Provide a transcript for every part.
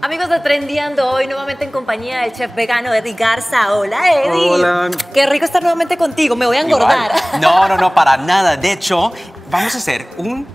Amigos de Trendiando, hoy nuevamente en compañía del chef vegano Eddie Garza. Hola, Eddie. Hola. Qué rico estar nuevamente contigo. Me voy a engordar. Igual. No, no, no, para nada. De hecho, vamos a hacer un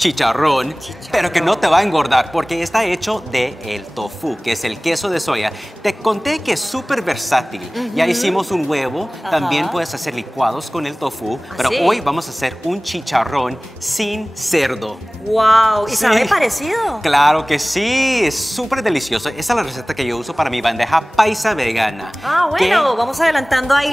chicharrón, pero que no te va a engordar porque está hecho de el tofu, que es el queso de soya. Te conté que es súper versátil. Ya hicimos un huevo, también puedes hacer licuados con el tofu, ¿Ah, pero sí? hoy vamos a hacer un chicharrón sin cerdo. Wow. ¿Y Sí. sabe parecido? Claro que sí, es súper delicioso. Esa es la receta que yo uso para mi bandeja paisa vegana. Ah, que- bueno, vamos adelantando ahí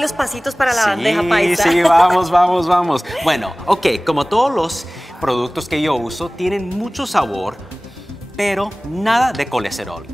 los pasitos para la sí, bandeja paisa. Sí, vamos, vamos, vamos. Bueno, ok, como todos los productos que yo uso, tienen mucho sabor, pero nada de colesterol.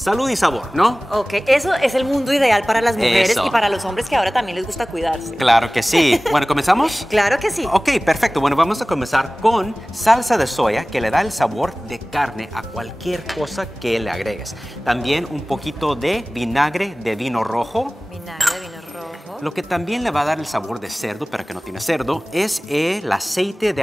Salud y sabor, ¿no? Ok, eso es el mundo ideal para las mujeres Eso. y para los hombres que ahora también les gusta cuidarse. Claro que sí. Bueno, ¿comenzamos? Claro que sí. Ok, perfecto. Bueno, vamos a comenzar con salsa de soya que le da el sabor de carne a cualquier cosa que le agregues. También un poquito de vinagre de vino rojo. Vinagre de vino rojo. Lo que también le va a dar el sabor de cerdo, pero que no tiene cerdo, es el aceite de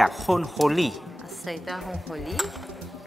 ajonjolí. Aceite de ajonjolí.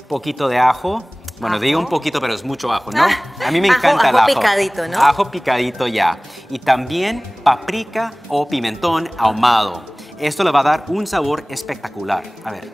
poquito de ajo. Bueno, Ajo. digo un poquito, pero es mucho ajo, ¿no? A mí me ajo- encanta el ajo ajo. picadito, ¿no? Ajo picadito ya. Y también paprika o pimentón ahumado. Esto le va a dar un sabor espectacular. A ver,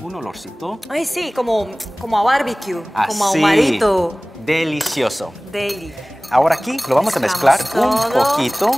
un olorcito. Ay, sí, como, como a barbecue, como Así. ahumadito. Delicioso. Deli. Ahora aquí lo vamos a mezclar un poquito.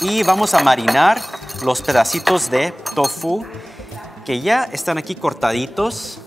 Y vamos a marinar los pedacitos de tofu que ya están aquí cortaditos.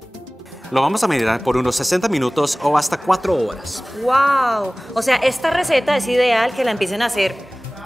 Lo vamos a marinar por unos 60 minutos o hasta 4 horas. Wow. O sea, esta receta es ideal que la empiecen a hacer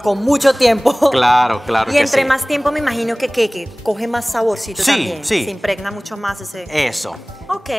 con mucho tiempo. Claro, claro Y que entre sí. más tiempo me imagino que, que, que coge más saborcito Sí, también. sí. Se impregna mucho más ese. Eso. Ok.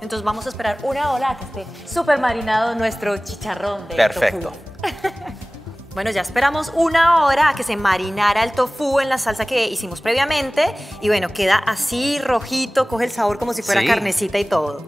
Entonces vamos a esperar una hora a que esté súper marinado nuestro chicharrón de Perfecto. tofu. Bueno, ya esperamos una hora a que se marinara el tofu en la salsa que hicimos previamente. Y bueno, queda así rojito, coge el sabor como si fuera Sí. carnecita y todo.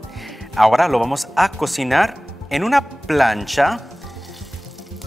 Ahora lo vamos a cocinar en una plancha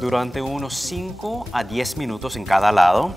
durante unos 5 a 10 minutos en cada lado,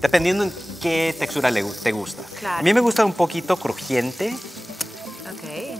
dependiendo en qué textura le te gusta. Claro. A mí me gusta un poquito crujiente.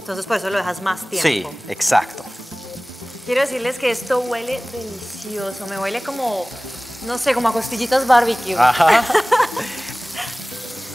Entonces por eso lo dejas más Sí, tiempo. exacto. Quiero decirles que esto huele delicioso. Me huele como, no sé, como a costillitas barbecue. Ajá.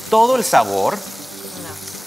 Todo el sabor,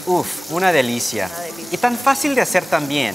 No. uff, una delicia. Una delicia. Y tan fácil de hacer también.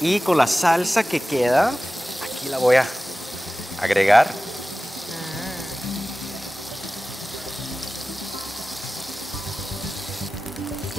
Y con la salsa que queda, aquí la voy a agregar.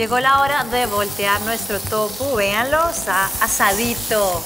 Llegó la hora de voltear nuestro tofu. Véanlo, está asadito.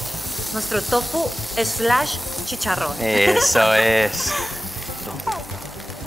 Nuestro tofu slash chicharrón. Eso es.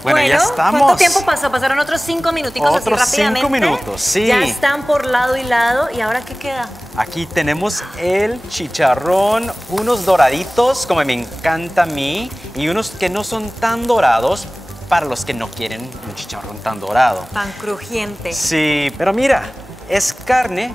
Bueno, ya estamos. ¿Cuánto tiempo pasó? Pasaron otros cinco minuticos Otros así rápidamente. cinco minutos, sí. Ya están por lado y lado. ¿Y ahora qué queda? Aquí tenemos el chicharrón, unos doraditos, como me encanta a mí, y unos que no son tan dorados para los que no quieren un chicharrón tan dorado. Tan crujiente. Sí, pero mira, es carne,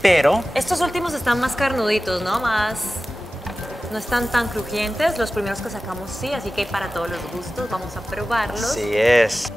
pero Estos últimos están más carnuditos, ¿no? Más... No están tan crujientes. Los primeros que sacamos sí, así que para todos los gustos vamos a probarlos. sí es.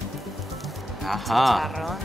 Ajá. Chicharrón.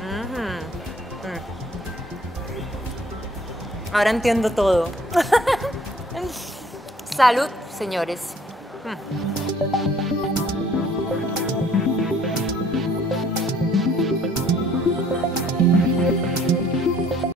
Ujú. Mm. Ahora entiendo todo. Salud, señores.